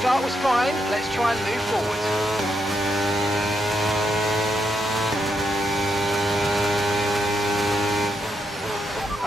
Start was fine. Let's try and move forward.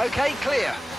Okay, clear.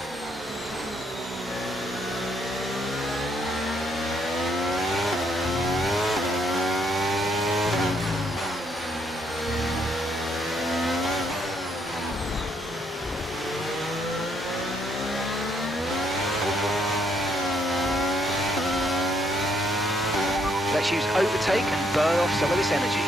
Use overtake and burn off some of this energy.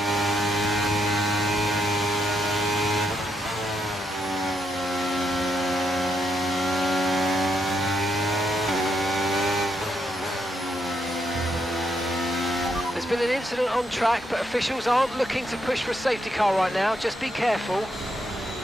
There's been an incident on track, but officials aren't looking to push for a safety car right now. Just be careful.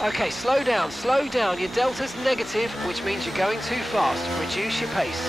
Okay, slow down, slow down. Your delta's negative, which means you're going too fast. Reduce your pace.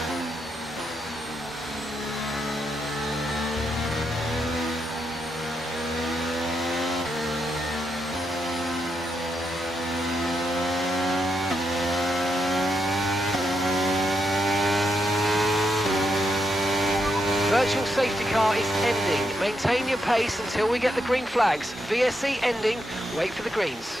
Virtual safety car is ending. Maintain your pace until we get the green flags. VSC ending. Wait for the greens.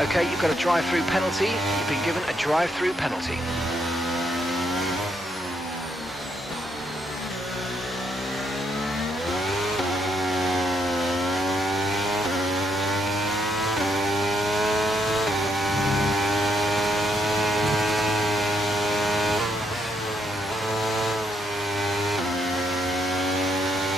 Okay, you've got a drive-through penalty. You've been given a drive-through penalty.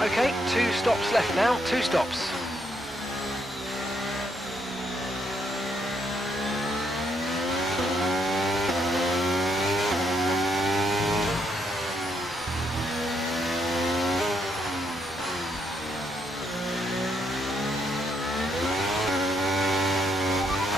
Okay, two stops left now, two stops.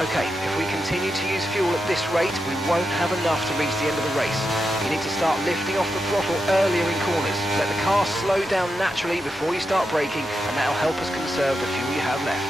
Okay, if we continue to use fuel at this rate, we won't have enough to reach the end of the race. You need to start lifting off the throttle earlier in corners. Let the car slow down naturally before you start braking, and that'll help us conserve the fuel you have left.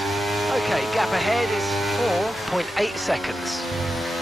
Okay, gap ahead is 4.8 seconds.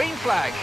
Green flag.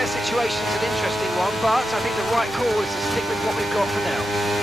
Situation's an interesting one, but I think the right call is to stick with what we've got for now.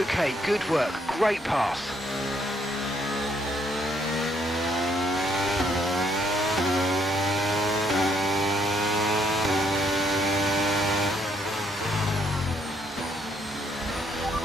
Okay, good work. Great pass.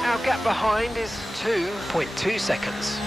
Our gap behind is 2.2 seconds.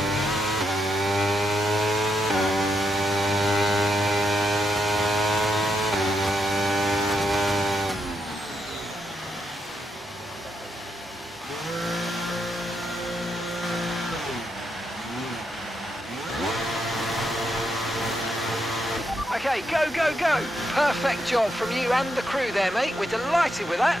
Okay, go, go, go. Perfect job from you and the crew there, mate. We're delighted with that.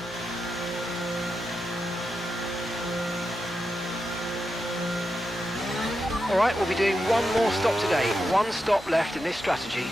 All right, we'll be doing one more stop today. One stop left in this strategy.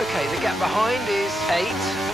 Okay, the gap behind is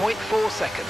8.4 seconds.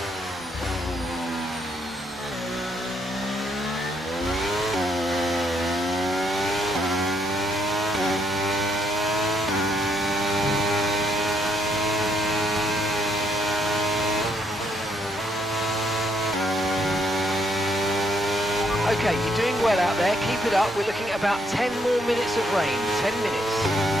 Okay, you're doing well out there. Keep it up. We're looking at about 10 more minutes of rain. 10 minutes.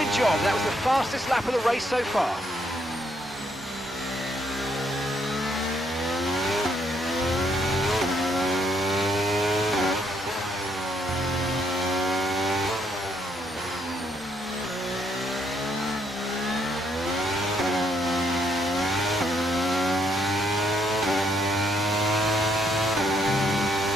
Good job. That was the fastest lap of the race so far.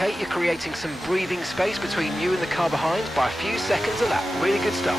Okay, you're creating some breathing space between you and the car behind by a few seconds a lap. Really good stuff.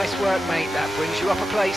Nice work, mate. That brings you up a place.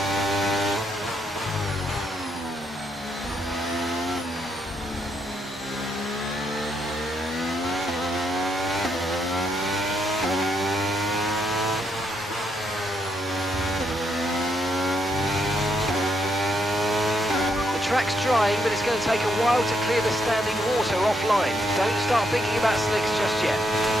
The track's drying, but it's going to take a while to clear the standing water offline. Don't start thinking about slicks just yet.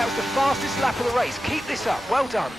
That was the fastest lap of the race. Keep this up. Well done.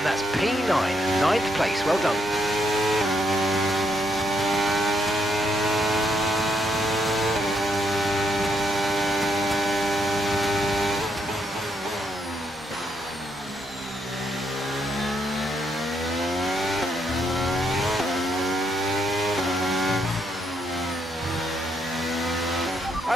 And that's P9, ninth place. Well done.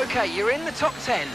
Okay, you're in the top 10.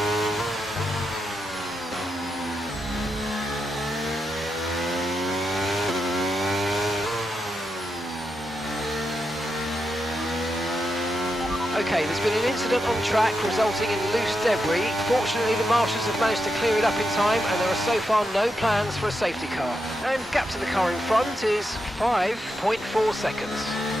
There's been an incident on track resulting in loose debris. Fortunately, the marshals have managed to clear it up in time and there are so far no plans for a safety car. And gap to the car in front is 5.4 seconds.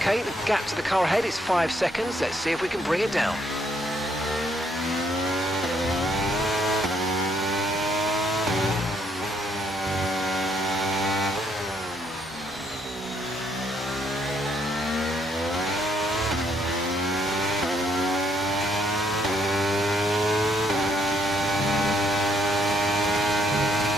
Okay, the gap to the car ahead is five seconds. Let's see if we can bring it down.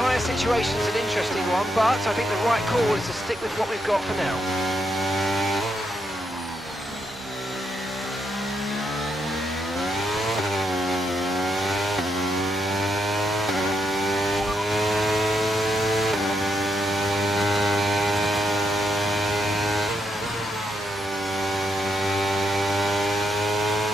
tyre situation's an interesting one, but I think the right call is to stick with what we've got for now.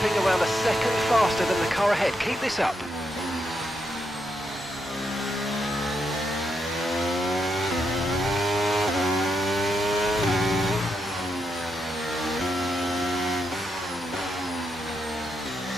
Lapping around a second faster than the car ahead. Keep this up.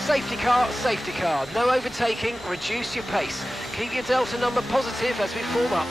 Safety car, safety car. No overtaking, reduce your pace. Keep your delta number positive as we form up.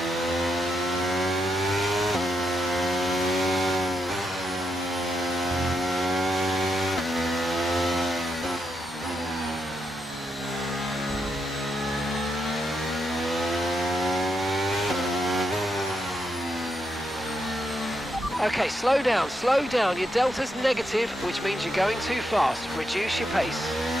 Okay, slow down, slow down. Your delta's negative, which means you're going too fast. Reduce your pace.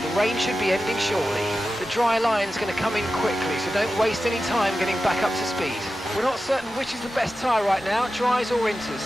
The rain should be ending shortly. the dry line's going to come in quickly, so don't waste any time getting back up to speed. We're not certain which is the best tyre right now, dries or inters.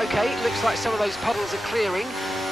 Okay, looks like some of those puddles are clearing.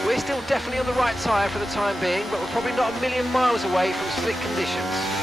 We're still definitely on the right tyre for the time being, but we're probably not a million miles away from slick conditions.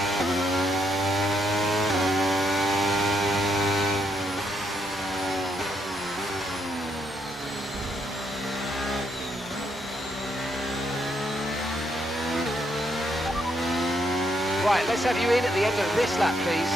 Right, let's have you in at the end of this lap, please.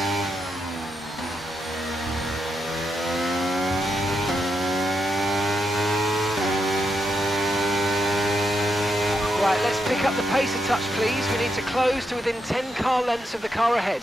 Right, let's pick up the pace a touch, please. We need to close to within 10 car lengths of the car ahead.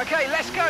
Okay, let's go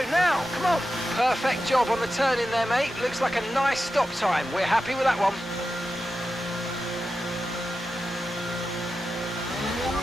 Perfect job on the turn in there, mate. Looks like a nice stop time. We're happy with that one.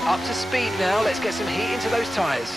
Up to speed now. Let's get some heat into those tyres.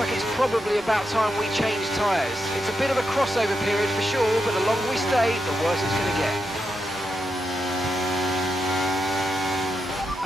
like it's probably about time we change tyres. It's a bit of a crossover period for sure, but the longer we stay, the worse it's going to get.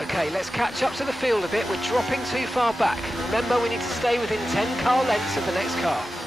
Okay, let's catch up to the field a bit. We're dropping too far back. Remember, we need to stay within 10 car lengths of the next car.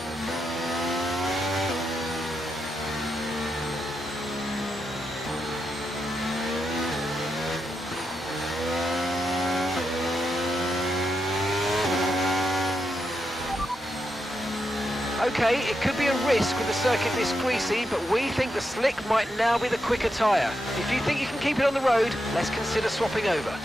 Okay, it could be a risk with the circuit this greasy, but we think the slick might now be the quicker tyre. If you think you can keep it on the road, let's consider swapping over.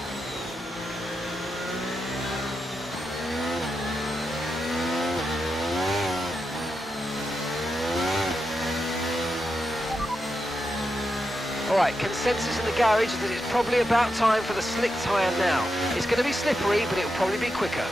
Alright, consensus in the garage is that it's probably about time for the slick tyre now. It's going to be slippery, but it'll probably be quicker.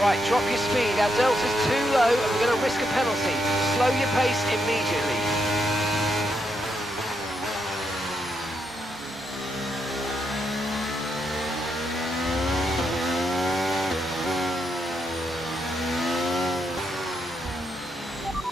Right, drop your speed. Our delta's too low and we're going to risk a penalty. Slow your pace immediately.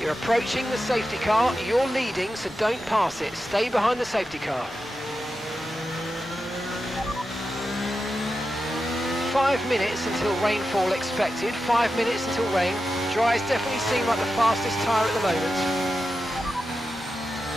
You're approaching the safety car. You're leading, so don't pass it. Stay behind the safety car. Five minutes until rainfall expected. Five minutes until rain. Dries definitely seem like the fastest tyre at the moment.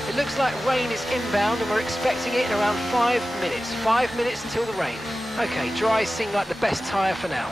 It looks like rain is inbound and we're expecting it in around five minutes. Five minutes until the rain. Okay, dries seem like the best tyre for now.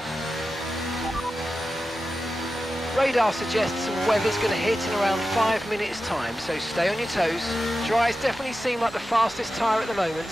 Radar suggests some weather's going to hit in around five minutes time, so stay on your toes. Dries definitely seem like the fastest tyre at the moment.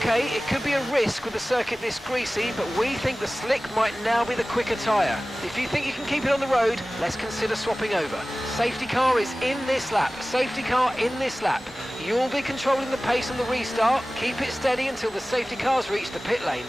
Okay, it could be a risk with the circuit this greasy, but we think the slick might now be the quicker tyre. If you think you can keep it on the road, let's consider swapping over. Safety car is in this lap. Safety car in this lap. You'll be controlling the pace on the restart. Keep it steady until the safety cars reach the pit lane.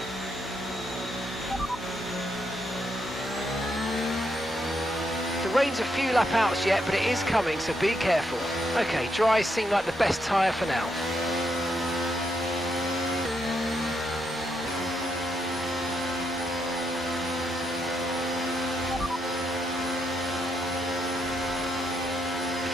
The rain's a few lap outs yet, but it is coming, so be careful. Okay, dry seem like the best tyre for now.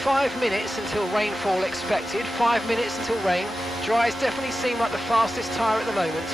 Five minutes until rainfall expected, five minutes until rain. Dries definitely seem like the fastest tyre at the moment.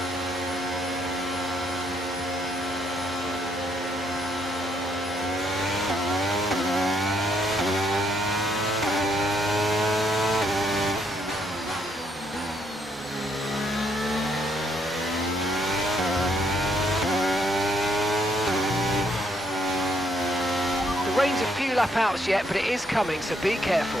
rain's a few lap outs yet, but it is coming, so be careful.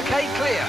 Okay, clear.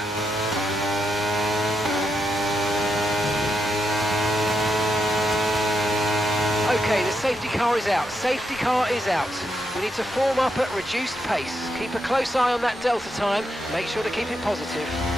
Okay, the safety car is out. Safety car is out. We need to form up at reduced pace. Keep a close eye on that delta time. Make sure to keep it positive.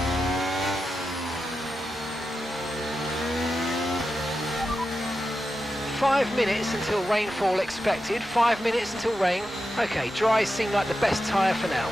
Five minutes until rainfall expected. Five minutes until rain. Okay, dries seem like the best tyre for now.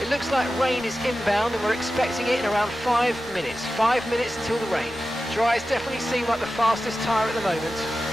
It looks like rain is inbound and we're expecting it in around five minutes. Five minutes until the rain. Dries definitely seem like the fastest tyre at the moment.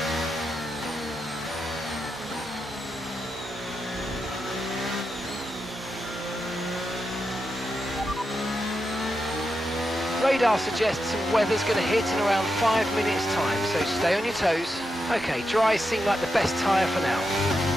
Radar suggests some weather's going to hit in around five minutes time, so stay on your toes. Okay, dries seem like the best tyre for now.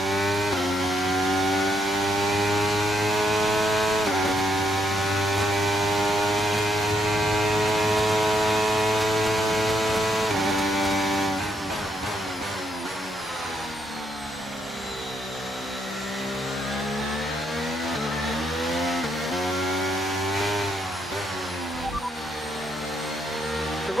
The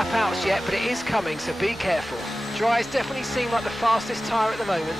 rain's a few lap outs yet, but it is coming, so be careful. Dries definitely seem like the fastest tyre at the moment.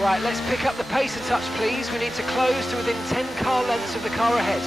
Right, let's pick up the pace a touch, please. We need to close to within 10 car lengths of the car ahead.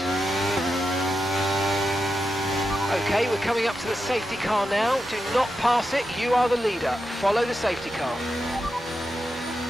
Okay, we're coming up to the safety car now. Do not pass it, you are the leader. Follow the safety car.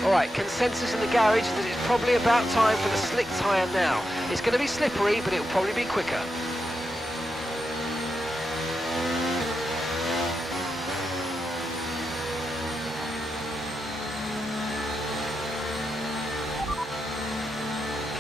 All right, consensus in the garage that it's probably about time for the slick tyre now. It's going to be slippery, but it'll probably be quicker.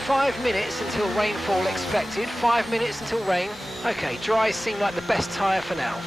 Five minutes until rainfall expected, five minutes until rain. Okay, dry seem like the best tyre for now.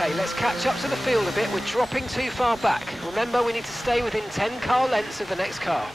Okay, let's catch up to the field a bit. We're dropping too far back. Remember, we need to stay within 10 car lengths of the next car.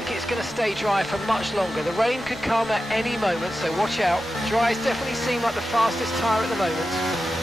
Think it's going to stay dry for much longer. The rain could come at any moment, so watch out. Dries definitely seem like the fastest tyre at the moment.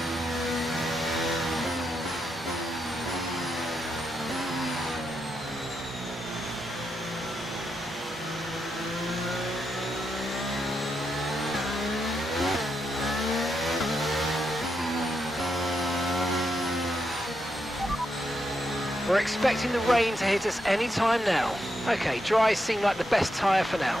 We're expecting the rain to hit us any time now. Okay, dry seem like the best tyre for now.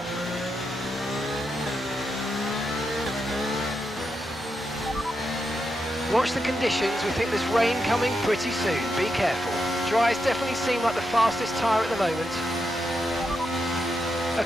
Watch the conditions, we think there's rain coming pretty soon, be careful. Dries definitely seem like the fastest tyre at the moment.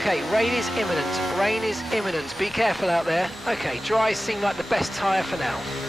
Okay, rain is imminent, rain is imminent, be careful out there. Okay, dries seem like the best tyre for now.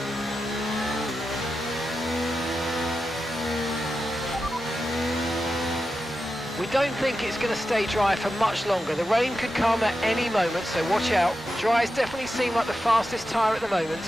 Don't think it's going to stay dry for much longer. The rain could come at any moment, so watch out. Dries definitely seem like the fastest tyre at the moment.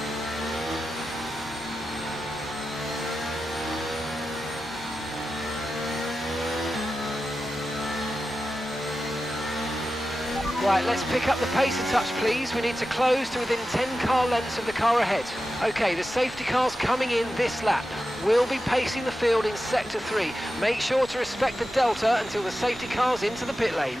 Right, let's pick up the pace a touch, please. We need to close to within 10 car lengths of the car ahead. Okay, the safety car's coming in this lap. We'll be pacing the field in sector 3. Make sure to respect the delta until the safety car's into the pit lane.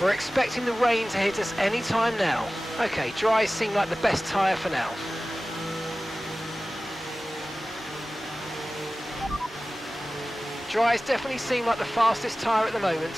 We're expecting the rain to hit us any time now. Okay, dry seem like the best tyre for now. Dries definitely seem like the fastest tyre at the moment.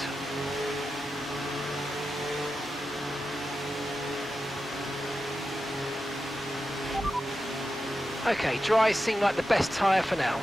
Okay, dries seem like the best tyre for now.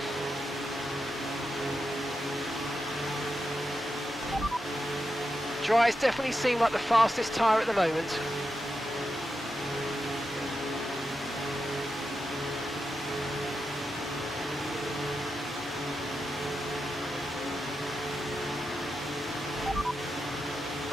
Dries definitely seem like the fastest tyre at the moment.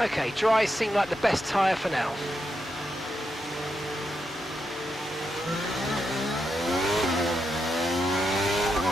Okay, dries seem like the best tyre for now.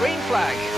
Green flag.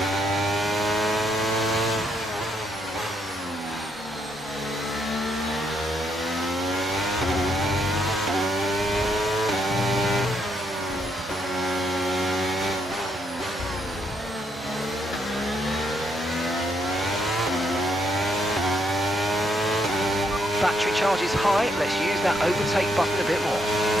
Charge is high, let's use that overtake button a bit more.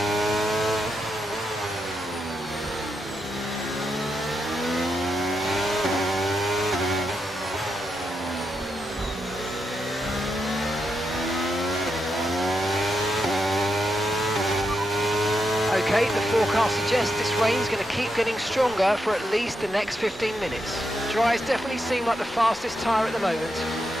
Okay, the forecast suggests this rain's going to keep getting stronger for at least the next 15 minutes. Dries definitely seem like the fastest tyre at the moment.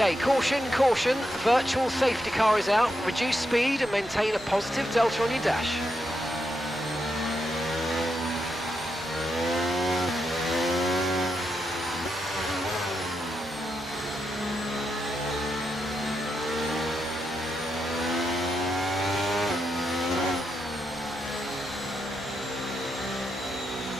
Okay, caution, caution. Virtual safety car is out. Reduce speed and maintain a positive delta on your dash.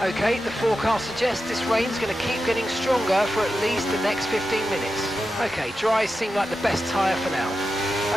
Okay, the forecast suggests this rain's going to keep getting stronger for at least the next 15 minutes. Okay, dry seem like the best tyre for now.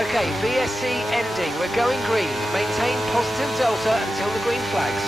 Okay, VSC ending. We're going green. Maintain positive delta until the green flags.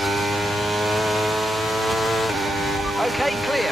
Okay, clear.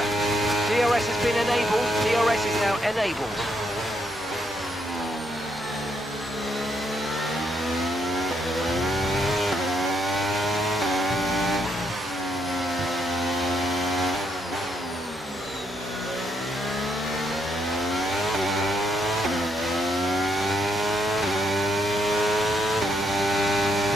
DRS has been enabled. DRS is now enabled.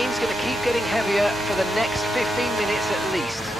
Rain's going to keep getting heavier for the next 15 minutes at least.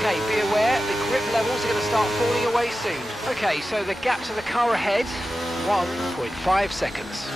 Okay, be aware, the grip levels are going to start falling away soon. Okay, so the gap to the car ahead, 1.5 seconds.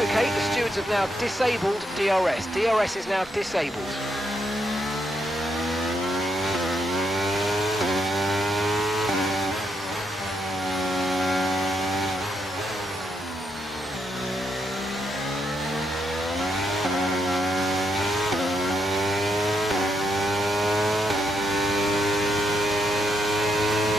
Okay, the stewards have now disabled DRS. DRS is now disabled.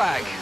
Flag.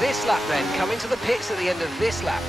This lap then, coming to the pits at the end of this lap.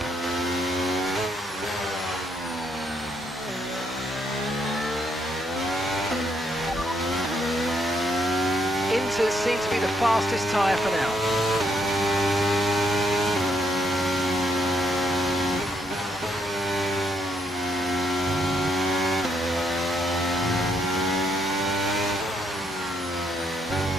Inters seem to be the fastest tyre for now.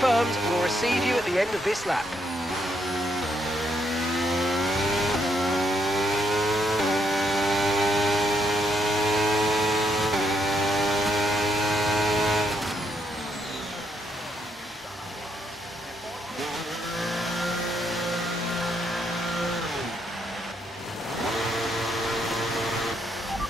confirmed will receive you at the end of this lap.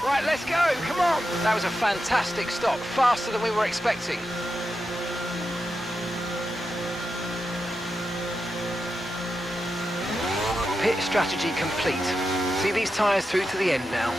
Right, let's go, come on! That was a fantastic stop, faster than we were expecting. Pit strategy complete. See these tyres through to the end now.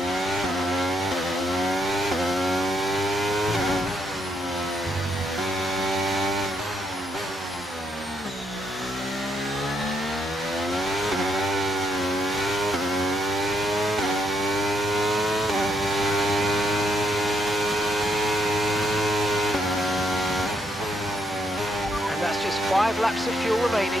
five laps of fuel remaining.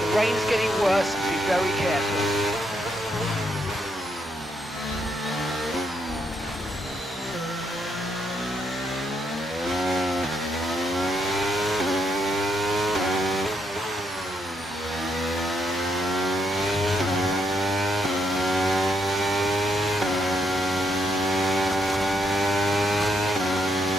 The rain's getting worse, be very careful.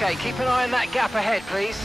Okay, keep an eye on that gap ahead, please.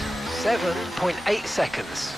7.8 seconds.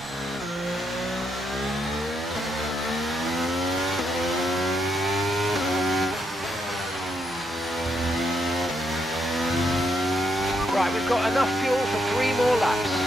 Right, we've got enough fuel for three more laps.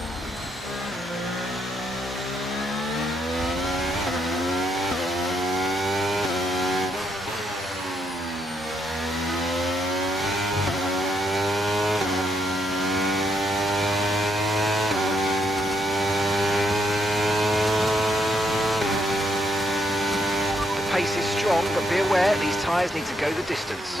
Tyres need to go the distance.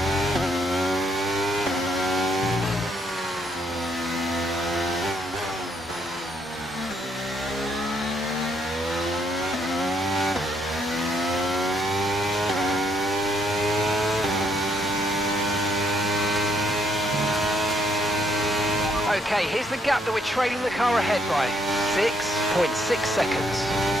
Okay, here's the gap that we're trailing the car ahead by. 6.6 seconds.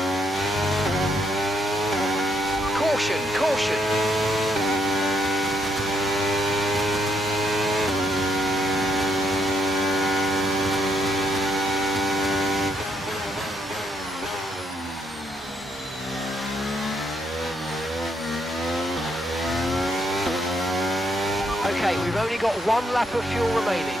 Okay, we've only got one lap of fuel remaining.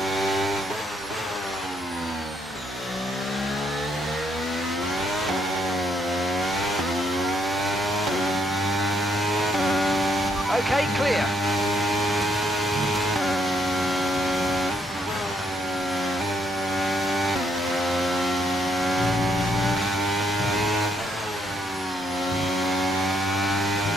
Okay, clear.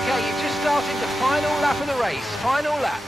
Okay, you've just started the final lap of the race. Final lap.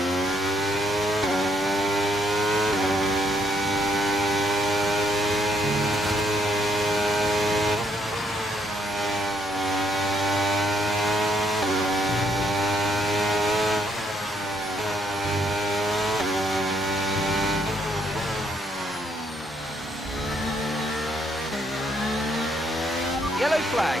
Yellow flag.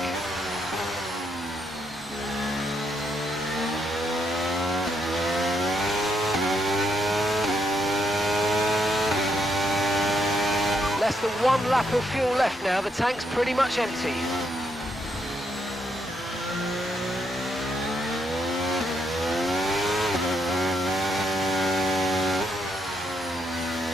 Less than one lap of fuel left now. The tank's pretty much empty.